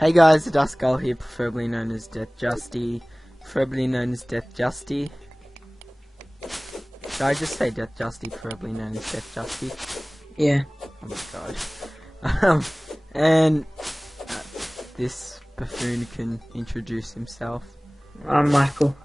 Hey guys, the Duskull here, preferably known as Death Justy, preferably known as Death Justy. Should I just say Death Justy, preferably known as Death Justy? Yeah. Oh my god. Um, and uh, this buffoon can introduce himself. I'm Michael.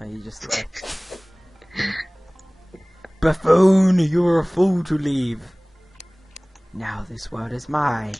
Oh, you just left. buffoon, you were a fool to leave. Now this world is mine.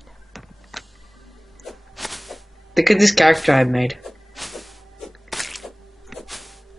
Look at this character I made.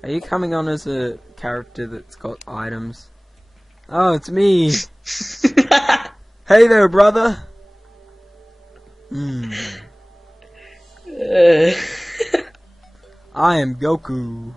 Are you coming on as a character that's got items? Oh, it's me. hey there, brother. Hmm. Uh, I am Goku.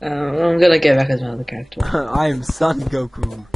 Uh, I'm gonna get back as another character. I am Son Goku.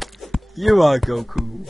You are Goku.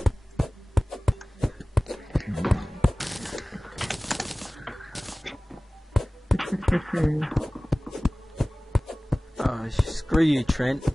oh, screw you, Trent.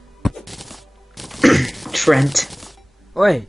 Trent. Oi.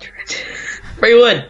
Trent. Free. Run.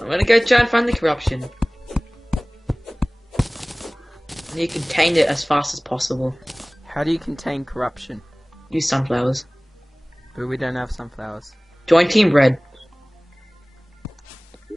I'm gonna go try and find the corruption. And you contain it as fast as possible. How do you contain corruption? Use sunflowers. But we don't have sunflowers. Join Team Red.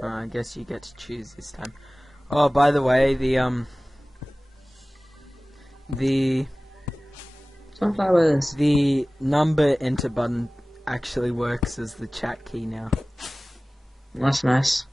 Uh, I guess you get to choose this time. Oh, by the way, the um, the Sunflowers. the number enter button actually works as the chat key now. That's nice.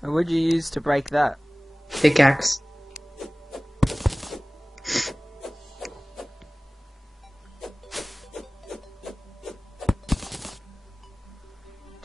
What would you use to break that? Pickaxe.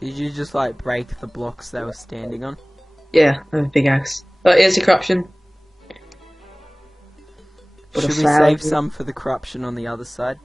Did you just like break the blocks they were standing on? Yeah, I have a pickaxe. Oh, here's the corruption. Put a Should we save some for the corruption on the other side?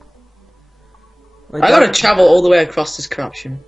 We I gotta travel all the way across this corruption.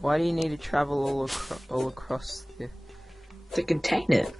Why do you need to travel all, acro- all across the... To contain it.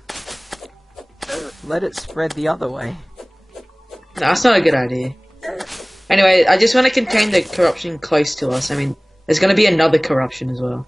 Let it spread the other way. No, that's not a good idea. Anyway, I just want to contain the corruption close to us. I mean, there's gonna be another corruption as well.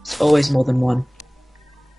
It's always more than one.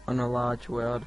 on a large world.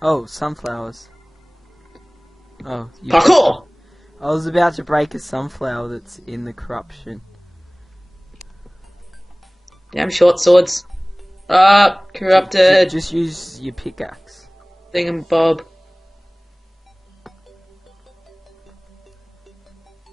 Oh, sunflowers. Oh, you- Parkour! I was about to break a sunflower that's in the corruption. Damn short swords. Ah, corrupted. Just use your pickaxe. Thingamabob.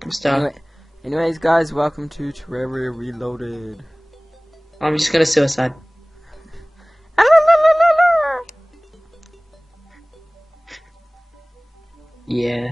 I'm stuck. Anyway, anyways, guys, welcome to Terraria Reloaded. I'm just gonna suicide. Ah, yeah.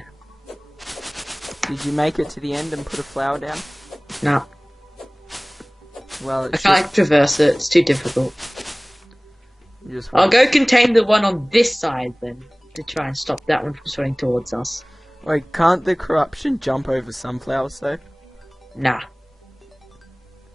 Did you make it to the end and put a flower down? No. Well, I it's can't just, traverse it. It's too difficult. I'll go contain the one on this side then. To try and stop that one from swimming towards us. Wait, can't the corruption jump over sunflowers though? Nah.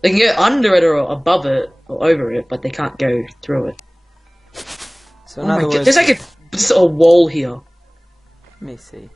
They can go under it or above it or over it, but they can't go through it. So Oh in other god, words, there's like a sort of wall here. let me see.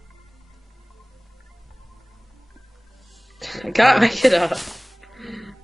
I can't make it up.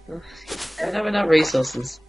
I don't have enough resources.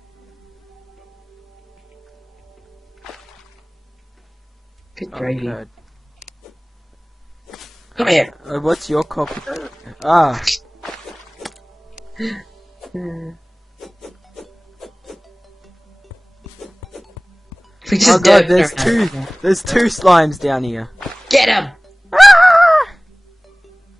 Good Oh, gravy. God. Come here. Uh, what's your copy? Ah, We just oh god, there's two, there's two slimes down here. Get him!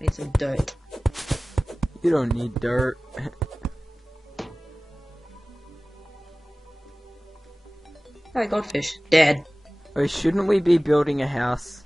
Need some dirt. You don't need dirt. Oh, goldfish. Dead. Wait, shouldn't we be building a house?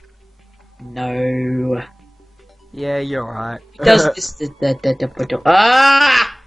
No. Yeah, you're right. Does this the, the, the, the, Ah!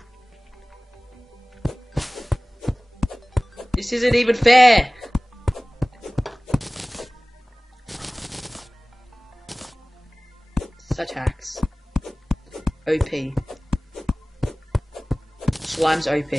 This isn't even fair. Such hacks. OP. slime's OP.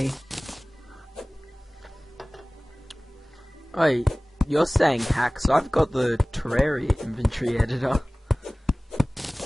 Oh, you're saying hacks. I've got the Terraria inventory editor.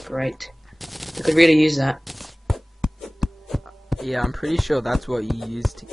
Great. I could really use that. Yeah, I'm pretty sure that's what you used to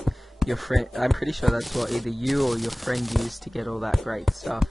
your friend. I'm pretty sure that's what either you or your friend used to get all that great stuff.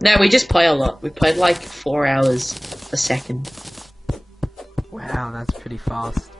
No, we just play a lot. We played like four hours a second. Wow, that's pretty fast.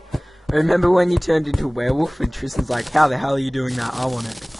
I remember when you turned into a werewolf and Tristan's like, "How the hell are you doing that? I want it."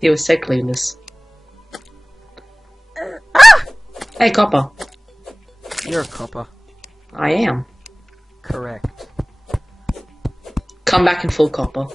He was so clueless. Ah! Hey, Copper. You're a copper. I am. Correct. Come back in full copper.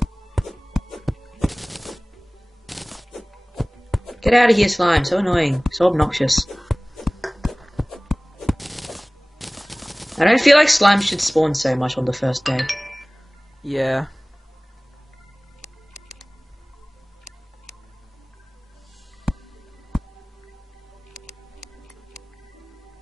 Get out of here, slime. So annoying. So obnoxious. I don't feel like slime should spawn so much on the first day. Yeah.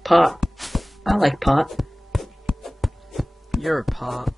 Pot. I like pot. You're a pot.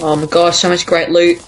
Oh my gosh, so much great loot.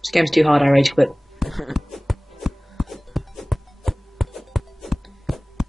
this game's too hard, I rage quit.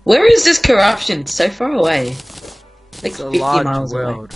Where is this corruption? It's so far away. Like It's a 50 large miles away. world.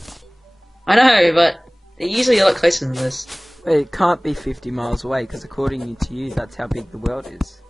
I know, but they're usually a lot closer than this. Wait, it can't be 50 miles away because according to you, that's how big the world is.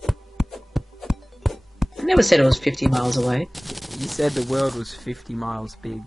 I never said it was 50 miles away. You said the world was 50 miles big.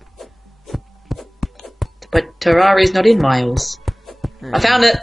But Terraria's not in miles. Hmm, I found it!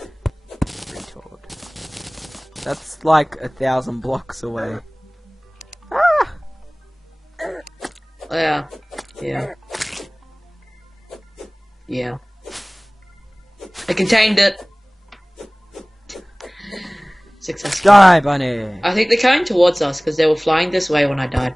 retard. That's like a thousand blocks away. Ah! Oh, yeah. Yeah. Yeah. I contained it. Successful. Die, bunny! I think they're coming towards us because they were flying this way when I died.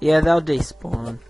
Yeah, they'll despawn.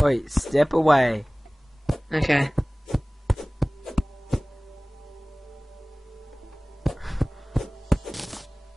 Wait, step away. Okay.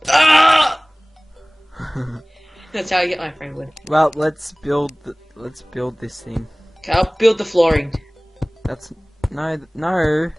Ah! That's how I get my friend. Well, let's build. The, let's build this thing. Okay, I'll build the flooring. That's no, th- no.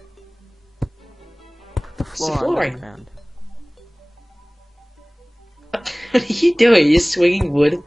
Put the floor flooring. underground. what are you doing? You're swinging wood?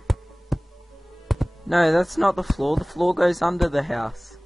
No, that's not the floor. The floor goes under the house,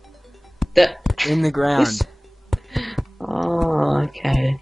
The... in the ground. This- Oh, okay.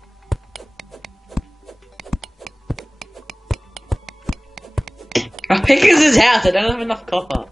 I big is this house? I don't have enough copper.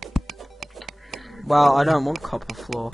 Well, I don't want copper floor.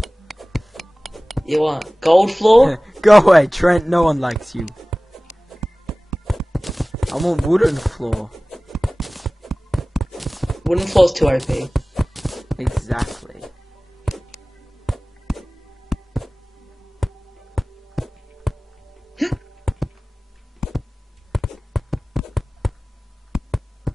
You want gold floor? Go away, Trent. No one likes you. I want wooden floor. Wooden floor's too OP. Exactly.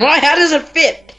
Why? How does it fit?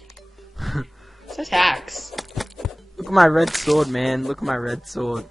It's just hacks. Look at my red sword, man. Look at my red sword.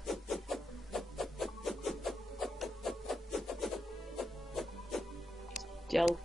Gel.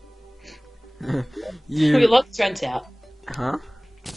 you. We locked Trent out. huh?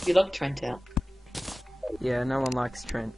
We locked Trent out. Yeah, no one likes Trent.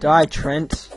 Die, Trent.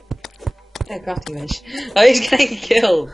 Yeah, crafting bench. Oh, he's getting killed.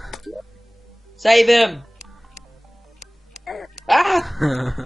Save him. Ah!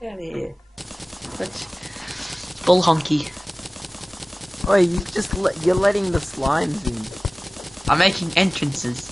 Get out of here. Such bull honky. oh, you just let, you're letting the slimes in. I'm making entrances.